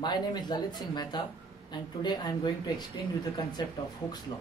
My name is Lalit Singh Mehta and today I am going to explain you the concept of Hooke's law.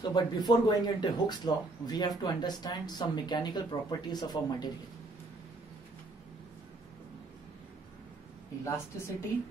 So but before going into Hooke's law, we have to understand some mechanical properties of a material. Elasticity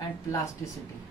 and plasticity.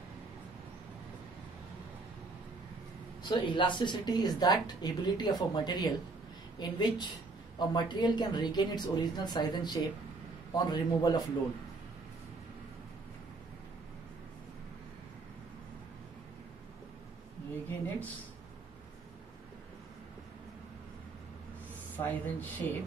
So elasticity is that ability of a material in which a material can regain its original size and shape on removal of load. Regain its size and shape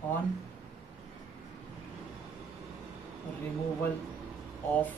on removal of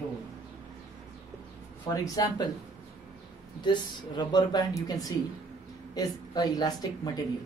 load. For example, this rubber band you can see is a elastic material.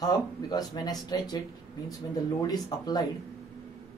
How? Because when I stretch it, means when the load is applied,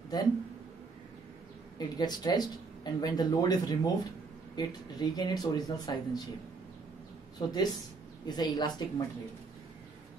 then it gets stretched and when the load is removed, it regains its original size and shape. So this is a elastic material.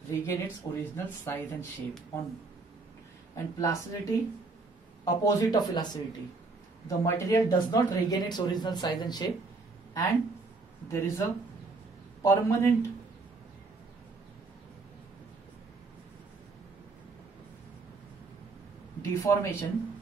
Regain its original size and shape on and plasticity opposite of elasticity. The material does not regain its original size and shape and there is a permanent deformation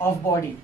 of body.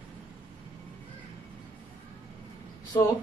So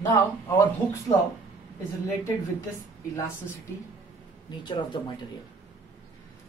now our Hooke's law is related with this elasticity nature of the material.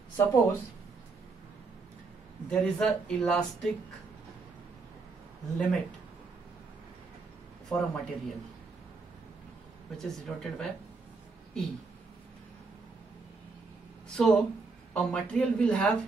Suppose there is a elastic limit for a material which is denoted by E. So a material will have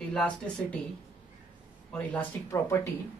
elasticity or elastic property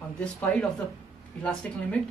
on this side of the elastic limit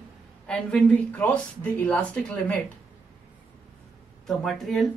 and when we cross the elastic limit the material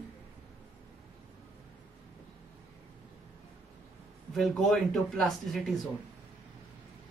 will go into plasticity zone.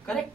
Correct?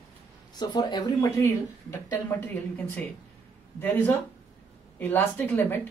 So for every material ductile material you can say there is a elastic limit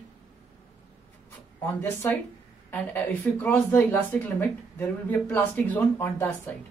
on this side and uh, if you cross the elastic limit there will be a plastic zone on that side.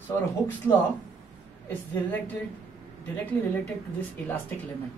So our Hooke's law is related directly related to this elastic limit.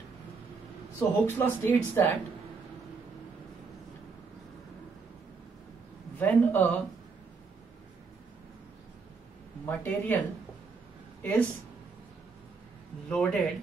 So Hooke's law states that when a material is loaded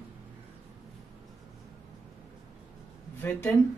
within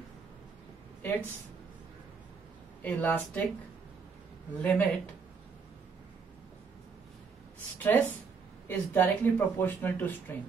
its elastic limit. Stress is directly proportional to strain.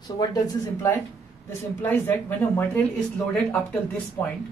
So what does this imply? This implies that when a material is loaded up till this point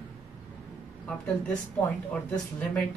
up till this point or this limit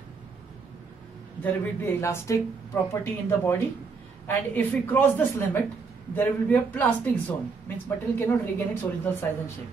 there will be elastic property in the body. And if we cross this limit there will be a plastic zone. Means material cannot regain its original size and shape.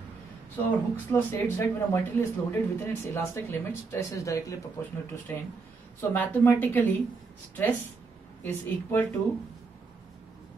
So our Hooke's law states that when a material is loaded within its elastic limit stress is directly proportional to strain. So mathematically stress is equal to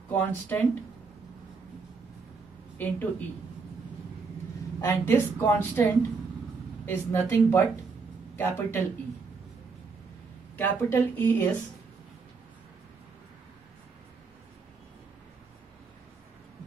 constant into E. And this constant is nothing but capital E. Capital E is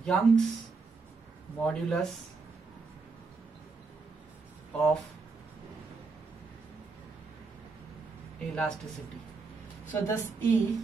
Young's modulus of elasticity. So this E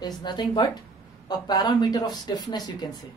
is nothing but a parameter of stiffness you can say.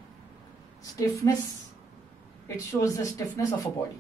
Stiffness, it shows the stiffness of a body.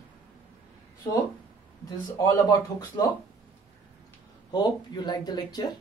So this is all about Hooke's law. Hope you like the lecture.